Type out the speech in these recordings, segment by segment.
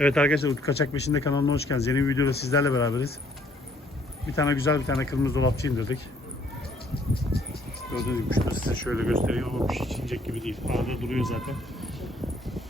Evet arkadaşlar Utku Kaçak Peşinde kanalına hoş geldiniz. Yeni bir videoda sizlerle beraberiz. Bir tane güzel bir tane kırmızı dolapçı indirdik. Gördüğünüz gibi kuşları size şöyle göstereyim ama kuş hiç inecek gibi değil. Ağda duruyor zaten.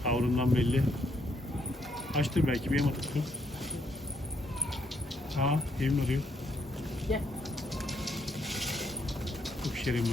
Tavrından belli. Açtır belki bir yama tuttu. Aa, evim arıyor. Gel. Bu kuş yerim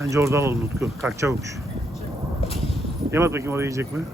Bence orada alalım Utku. Kalk çabuk. Yem at bakayım oraya yiyecek mi?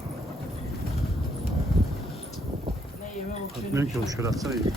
Ne yeme bakıyorum. Atmıyorum ki onu şöyle atsana yiyecek.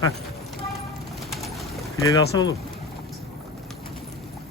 Heh. Fileyi alsana oğlum.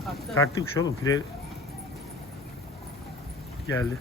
Kalktı. Kalktı kuş oğlum. File geldi.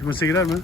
Kümese girer mi?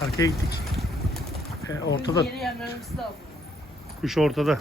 Arkaya gittik. E, ortada. Yeni yerlerimizi de aldım. Kuş ortada.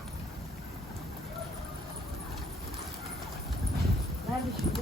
Nerede şimdi?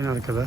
En arkada.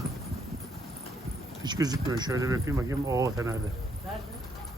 Hiç gözükmüyor. Şöyle bir yapayım bakayım. Oo nerede? Nerede?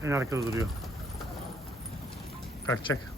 En arkada duruyor. Kalkacak.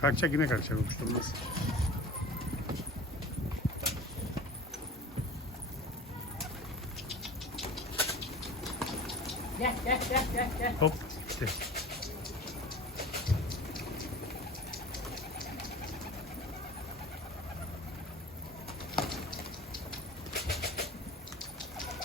Kalkacak yine kalkacak. Kuş durmaz. Gel gel gel gel gel. Hop işte.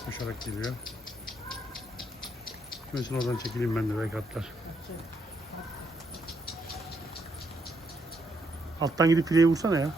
Koşarak geliyor. Mesela oradan çekileyim ben de belki atlar. Alttan gidip fileye vursana ya.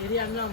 Geri yemle ama.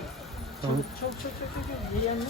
Tamam. Çok çok çok çok çok. Geri yemle.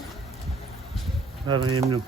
Nereden yemliyorum.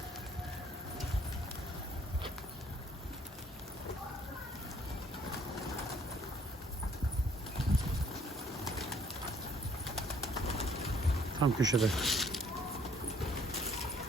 Tam köşede.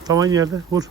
Tam aynı yerde. Vur.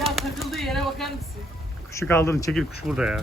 Ya takıldığı yere bakar mısın? Kuşu kaldırın. Çekil kuş burada ya.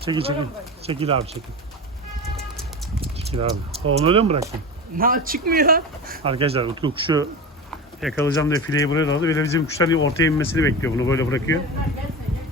Çekil çekil. Böyle? Çekil abi çekil. Çekil abi. Onu öyle mi bıraktın? Na çıkmıyor. Arkadaşlar Utku kuşu yakalayacağım diye fileyi buraya aldı. De bizim kuşların ortaya inmesini bekliyor. Bunu böyle bırakıyor. Gel gel sen gel.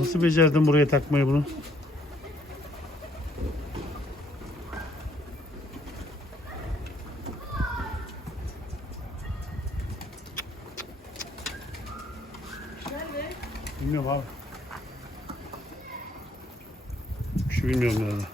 Nasıl becerdin buraya takmayı bunu? Bilmiyorum abi. Şu bilmiyorum nerede.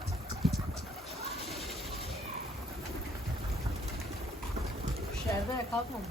Kuş yerde ya kalkmamış.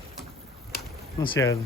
Nasıl yani?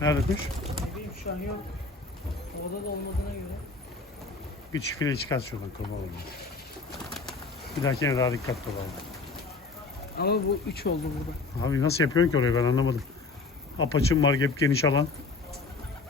Nerede kuş? Bileyim şu an yok. Havada da olmadığına göre. Bir çift file çıkart şuradan kurban olayım. Bir dahakine daha dikkatli olalım. Ama bu 3 oldu burada. Abi nasıl yapıyorsun ki orayı ben anlamadım. Apaçım var, hep geniş alan.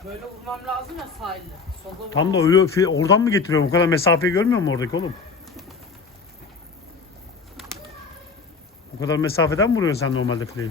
Böyle vurmam lazım ya sahilde. Solda Tam da öyle oradan mı getiriyorum? O kadar mesafeyi görmüyor musun oradaki oğlum? O kadar mesafeden mi vuruyorsun sen normalde fileyi?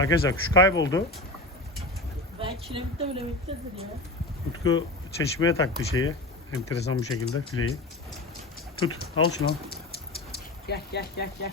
Arkadaşlar kuş kayboldu. Ben kiremitte bile bekledim ya. Utku çeşmeye taktı şeyi. Enteresan bir şekilde fileyi. Tut. Al şunu al. Gel gel gel gel.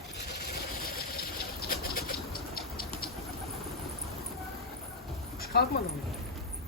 Kuş kalkmadı mı?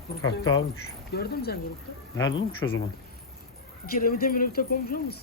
Grupta Kalktı yok. abi kuş. Gördün mü sen grupta? Nerede oğlum kuş o zaman? Kiremite miremite komşu musun?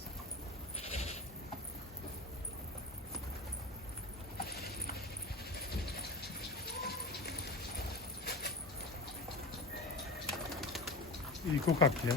İlk o kalktı ya.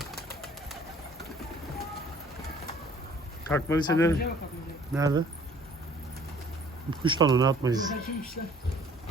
Kalkmadıysa nerede? Atmaca bak atmaca. Nerede? Kuş lan onu atmayız. Burada kimmişler?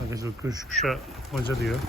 Arkadaşlar kuş kuşa atmaca diyor.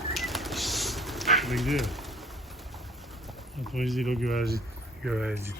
Şurada gidiyor. Atmaca değil o güvercin. Güvercin.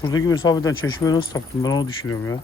Şuradaki mesafeden çeşmeye nasıl taktım ben onu düşünüyorum ya.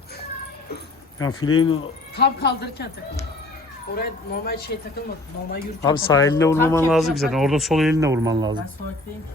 Yani fileğin Tam kaldırırken takıldı. Oraya normal şey takılmadı. Normal yürürken abi sağ takılmadı. eline Tam vurmaman kepçe lazım zaten. Orada sol elinle vurman lazım. Ben soğuktayım ki.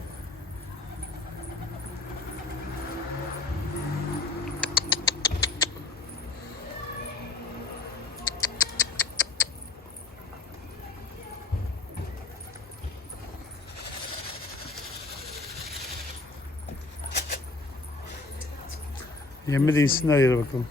Yemme de insinler yere bakalım.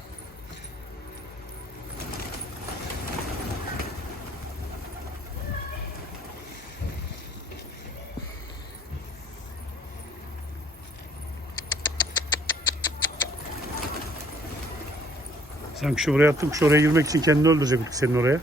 Sen kuşu buraya attın, kuş oraya girmek için kendini öldürecek senin oraya.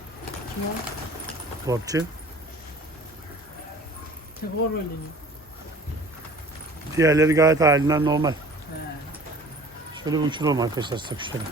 Kim o? Dolapçı. Tek öyle. Diğerleri gayet halinden normal. Şöyle bir uçuralım arkadaşlar size kuşları.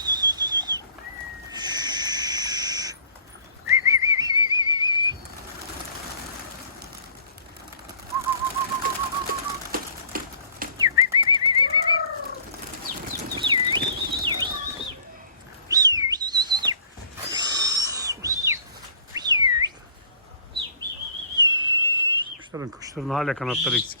Kuşların, hala kanatları eksik.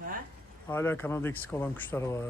He? Hala kanadı eksik olan kuşlar var.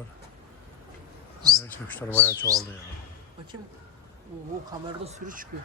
Arkadaşlar kuşlar bayağı çoğaldı ya. Bakayım. Oo kamerada sürü çıkıyor.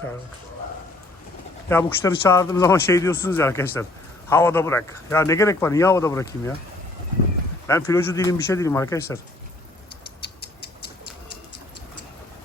Çağırdık. Ya bu kuşları çağırdığım zaman şey diyorsunuz ya arkadaşlar. Havada bırak. Ya ne gerek var? Niye havada bırakayım ya? Ben filocu değilim bir şey değilim arkadaşlar.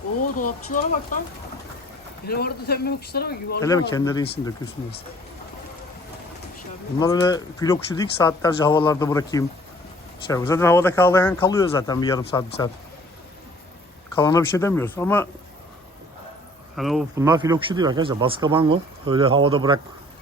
Oo dolapçılara bak lan. Benim orada dönme kuşlara bak. Hele mi kendileri insin dökülsün dersin. Bunlar öyle filo kuşu değil ki saatlerce havalarda bırakayım. Şey, zaten havada kalırken kalıyor zaten bir yarım saat bir saat. Kalana bir şey demiyoruz ama hani o bunlar filo kuşu değil arkadaşlar. Baskabango öyle havada bırak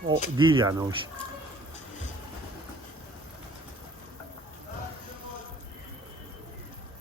o değil yani o iş.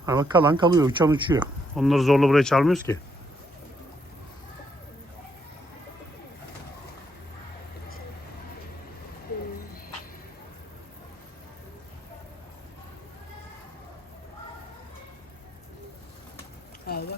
Ama kalan kalıyor, uçan uçuyor. Onları zorla buraya çağırmıyoruz ki. Ha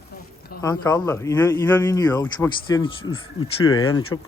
bak ha. Ha kaldılar. İne, inen iniyor. Uçmak isteyen uç- uçuyor. Yani çok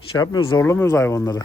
şey yapmıyoruz, zorlamıyoruz hayvanları.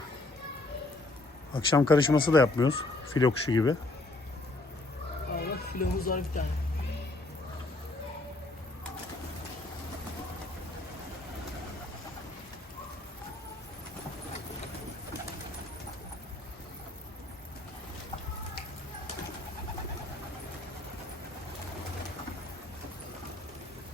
Akşam karışması da yapmıyoruz. Filo kuşu gibi. Bak filomuz var bir tane.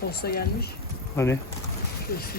Posta gelmiş. Hani üstü.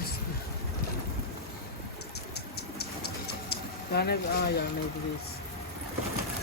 Yani aa yarın evdeyiz.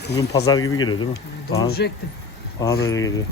bugün pazar gibi geliyor değil mi? Bana, Dönecektim. bana da öyle geliyor.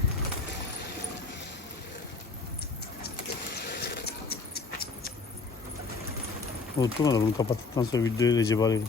Unuttum onu. Bunu kapattıktan sonra videoyu Recep arayalım.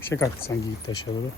Bir şey kalktı sanki gitti aşağı doğru.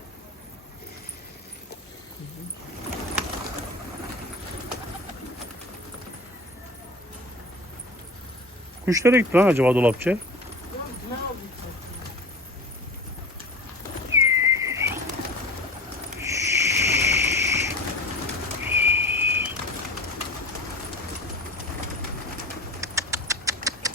Kuşlara gitti lan acaba dolapçı?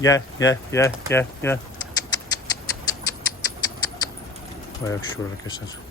Gel gel gel gel gel. Kuş var arkadaşlar.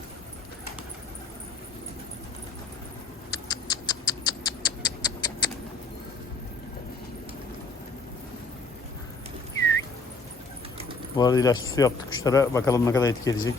Bu arada ilaç su yaptık kuşlara. Bakalım ne kadar etki edecek.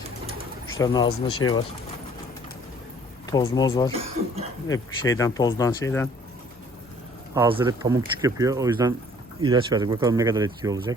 Kuşların ağzında şey var. Toz moz var. Hep şeyden tozdan şeyden. Ağızları hep pamukçuk yapıyor. O yüzden ilaç verdik. Bakalım ne kadar etki olacak.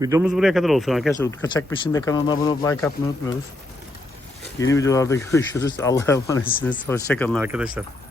Videomuz buraya kadar olsun arkadaşlar. Utku Kaçak Peşinde kanalına abone olup like atmayı unutmuyoruz. Yeni videolarda görüşürüz. Allah'a emanetsiniz. Hoşçakalın arkadaşlar.